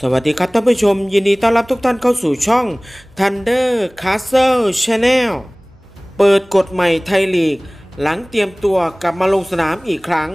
สวัสดีครับท่านผู้ชม ยินดีต้อนรับทุกท่านเข้าสู่ช่อง Thunder Castle Channel เปิดกฎใหม่ไทยลีก หลังเตรียมตัวกลับมาลงสนามอีกครั้ง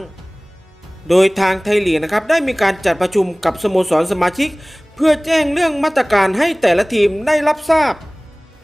โดยทางไทยลีกนะครับได้มีการจัดประชุมกับสโมสรสมาชิก เพื่อแจ้งเรื่องมาตรการให้แต่ละทีมได้รับทราบ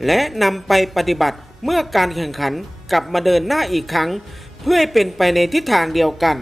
และนำไปปฏิบัติเมื่อการแข่งขันกลับมาเดินหน้าอีกครั้ง เพื่อให้เป็นไปในทิศทางเดียวกัน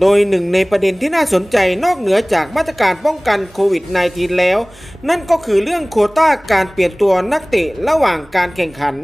โดยหนึ่งในประเด็นที่น่าสนใจนอกเหนือจากมาตรการป้องกันโควิด -19 แล้ว นั่นก็คือเรื่องโควต้าการเปลี่ยนตัวนักเตะระหว่างการแข่งขัน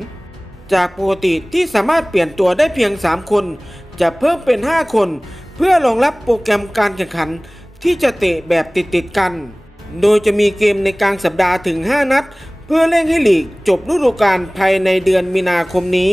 จากปกติที่สามารถเปลี่ยนตัวได้เพียง 3 คน จะเพิ่มเป็น 5 คน เพื่อรองรับโปรแกรมการแข่งขัน ที่จะเตะแบบติดๆกัน โดยจะมีเกมในกลางสัปดาห์ถึง 5 นัด เพื่อเร่งให้ลีกจบฤดูกาลภายในเดือนมีนาคมนี้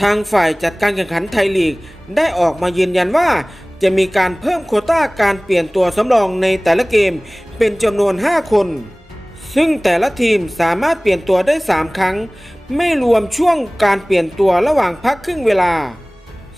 ทางฝ่ายจัดการแข่งขันไทยลีก ได้ออกมายืนยันว่า จะมีการเพิ่มโคต้าการเปลี่ยนตัวสำรองในแต่ละเกมเป็นจำนวน 5 คน ซึ่งแต่ละทีมสามารถเปลี่ยนตัวได้ 3 ครั้ง ไม่รวมช่วงการเปลี่ยนตัวระหว่างพักครึ่งเวลา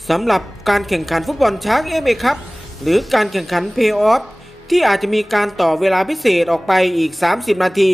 สำหรับการแข่งขันฟุตบอลช้างเอฟเอครับหรือการแข่งขันเพย์ออฟที่อาจจะมีการต่อเวลาพิเศษออกไปอีก 30 นาที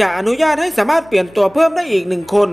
จะอนุญาตให้สามารถเปลี่ยนตัวเพิ่มได้อีกหนึ่งคน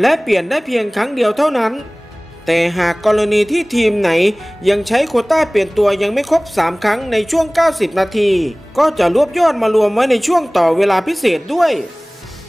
และเปลี่ยนได้เพียงครั้งเดียวเท่านั้น แต่หากกรณีที่ทีมไหนยังใช้โควตาเปลี่ยนตัวยังไม่ครบ 3 ครั้งในช่วง 90 นาที ก็จะรวบยอดมารวมไว้ในช่วงต่อเวลาพิเศษด้วย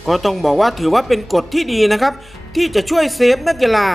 ก็ต้องบอกว่าถือว่าเป็นกฎที่ดีนะครับ ที่จะช่วย save นักกีฬา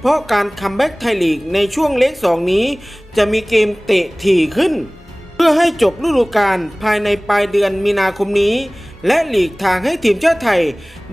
เพราะการ comeback ไทยลีกในช่วง leg สองนี้ จะมีเกมเตะถี่ขึ้น เพื่อให้จบฤดูกาลภายในปลายเดือนมีนาคมนี้ และหลีกทางให้ทีมชาติไทย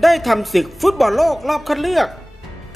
ได้ทำศึกฟุตบอลโลกรอบคัดเลือก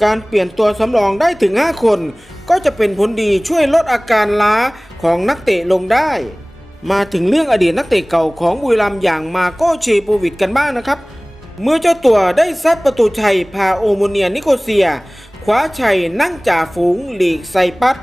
การเปลี่ยนตัวสำรองได้ถึง 5 คน ก็จะเป็นผลดีช่วยลดอาการล้าของนักเตะลงได้ มาถึงเรื่องอดีตนักเตะเก่าของบุรีรัมย์อย่างมาร์โก้ เชโปวิชกันบ้างนะครับเมื่อเจ้าตัวได้ซัดประตูชัยพาโอโมเนียนิโคเซียคว้าชัยนั่งจ่าฝูงลีกไซปรัส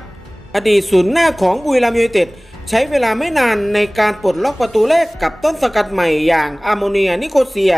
อดีตศูนย์หน้าของบุรีรัมย์ยูไนเต็ด ใช้เวลาไม่นานในการปลดล็อกประตูแรกกับต้นสังกัดใหม่อย่างอาร์โมเนียนิโคเซีย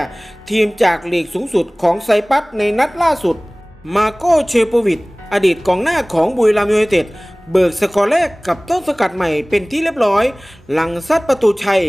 ทีมจากลีกสูงสุดของไซปรัสในนัดล่าสุด มาร์โก้ เชโปวิชอดีตกองหน้าของบุรีรัมย์ยูไนเต็ดเบิกสกอร์แรกกับต้นสังกัดใหม่เป็นที่เรียบร้อย หลังซัดประตูชัย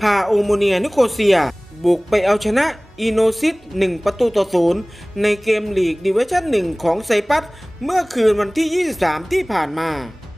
พาโอโมเนียนิโคเซีย บุกไปเอาชนะเอโนซิส 1 ประตูต่อศูนย์ในเกมลีกดิวิชั่น 1 ของไซปรัสเมื่อคืนวันที่ 23 ที่ผ่านมา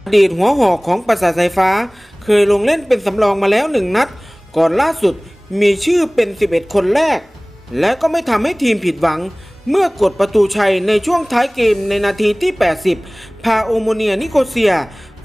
อดีตหัวหอกของปราสาทสายฟ้า เคยลงเล่นเป็นสำรองมาแล้ว1นัด ก่อนล่าสุดมีชื่อเป็น 11 คนแรก และก็ไม่ทำให้ทีมผิดหวัง เมื่อกดประตูชัยในช่วงท้ายเกมในนาทีที่ 80 พาโอโมเนียนิโคเซีย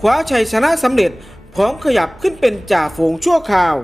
คว้าชัยชนะสำเร็จ พร้อมขยับขึ้นเป็นจ่าฝูงชั่วคราว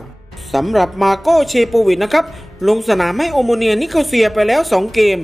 สำหรับมาร์โก้ เชโปวิชนะครับ ลงสนามให้โอโมเนียนิโคเซียไปแล้ว 2 เกม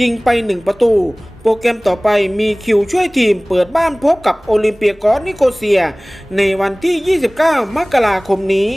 ยิงไป 1 ประตู โปรแกรมต่อไปมีคิวช่วยทีมเปิดบ้านพบกับโอลิมเปียกอสนิโคเซีย ในวันที่ 29 มกราคมนี้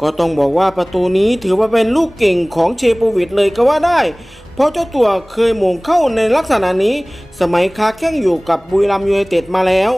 ก็ต้องบอกว่าประตูนี้ถือว่าเป็นลูกเก่งของเชโปวิชเลยก็ว่าได้ เพราะเจ้าตัวเคยโหม่งเข้าในลักษณะนี้ สมัยค้าแข้งอยู่กับบุรีรัมย์ยูไนเต็ดมาแล้ว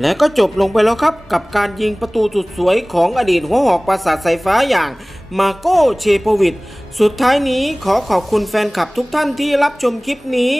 และก็จบลงไปแล้วครับกับการยิงประตูสุดสวยของอดีตหัวหอกปราสาทสายฟ้าอย่างมาโกเชโปวิดสุดท้ายนี้ขอขอบคุณแฟนคลับทุกท่านที่รับชมคลิปนี้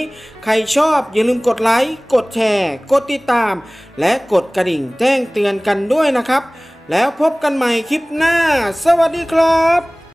ใครชอบอย่าลืมกดไลค์ กดแชร์ กดติดตาม และกดกระดิ่งแจ้งเตือนกันด้วยนะครับ แล้วพบกันใหม่คลิปหน้า สวัสดีครับ